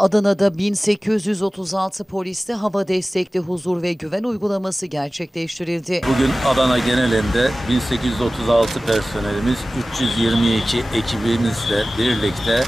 Adana'da 1836 poliste hava destekli huzur ve güven uygulaması gerçekleştirildi. Bugün Adana genelinde 1836 personelimiz 322 ekibimizle birlikte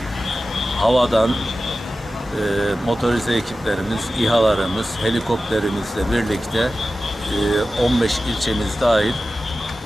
havadan e, motorize ekiplerimiz, İHA'larımız, helikopterimizle birlikte e, 15 ilçemiz dahil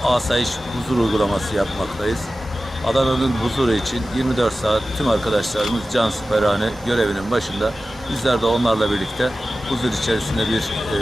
asayiş huzur uygulaması yapmaktayız. Adana'nın huzuru için 24 saat tüm arkadaşlarımız can siperhane görevinin başında. Bizler de onlarla birlikte huzur içerisinde bir e,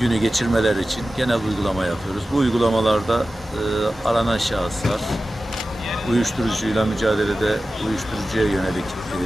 günü geçirmeler için genel uygulama yapıyoruz. Bu uygulamalarda e, aranan şahıslar, uyuşturucuyla mücadelede uyuşturucuya yönelik e,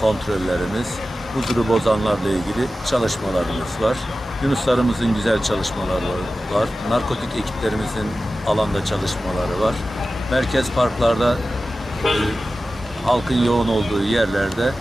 kontrollerimiz, huzuru bozanlarla ilgili çalışmalarımız var. Yunuslarımızın güzel çalışmaları var. Narkotik ekiplerimizin alanda çalışmaları var. Merkez parklarda e, halkın yoğun olduğu yerlerde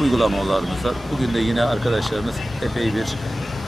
uygulamalarımız var. Bugün de yine arkadaşlarımız epey bir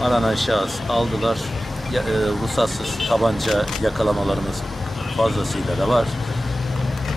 aranan şahıs aldılar. E, ruhsatsız tabanca yakalamalarımız fazlasıyla da var.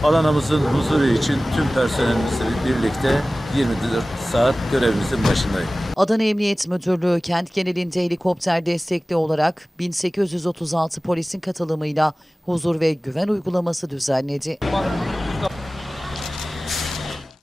Alanımızın huzuru için tüm personelimizle birlikte 24 saat görevimizin başındayım. Adana Emniyet Müdürlüğü kent genelinde helikopter destekli olarak 1836 polisin katılımıyla huzur ve güven uygulaması düzenledi.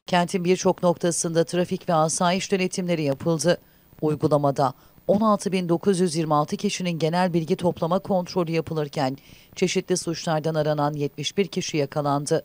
Kentin birçok noktasında trafik ve asayiş denetimleri yapıldı. Uygulamada 16.926 kişinin genel bilgi toplama kontrolü yapılırken çeşitli suçlardan aranan 71 kişi yakalandı.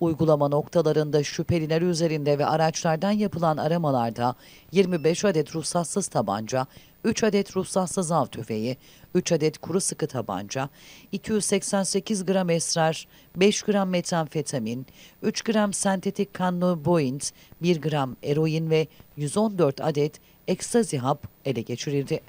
Uygulama noktalarında şüpheliler üzerinde ve araçlardan yapılan aramalarda 25 adet ruhsatsız tabanca, 3 adet ruhsatsız av tüfeği, 3 adet kuru sıkı tabanca, 288 gram esrar, 5 gram metamfetamin, 3 gram sentetik kannoboint, 1 gram eroin ve 114 adet ekstazi hap ele geçirildi.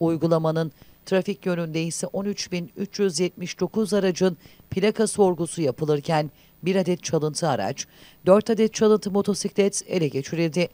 Uygulamanın trafik yönünde ise 13.379 aracın plaka sorgusu yapılırken bir adet çalıntı araç, 4 adet çalıntı motosiklet ele geçirildi.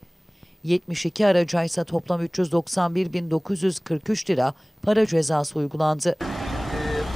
72 araca ise toplam 391.943 lira para cezası uygulandı.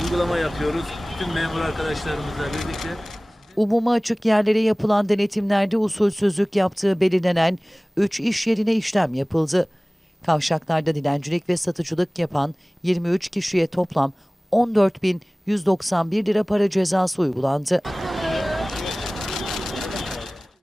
uygulama yapıyoruz. Tüm memur arkadaşlarımızla birlikte Umuma açık yerlere yapılan denetimlerde usulsüzlük yaptığı belirlenen 3 iş yerine işlem yapıldı. Kavşaklarda dilencilik ve satıcılık yapan 23 kişiye toplam 14.191 lira para cezası uygulandı.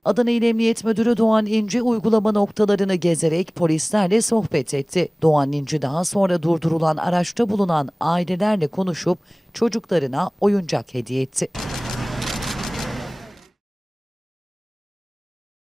Adana İl Emniyet Müdürü Doğan İnci uygulama noktalarını gezerek polislerle sohbet etti. Doğan İnci daha sonra durdurulan araçta bulunan ailelerle konuşup çocuklarına oyuncak hediye etti.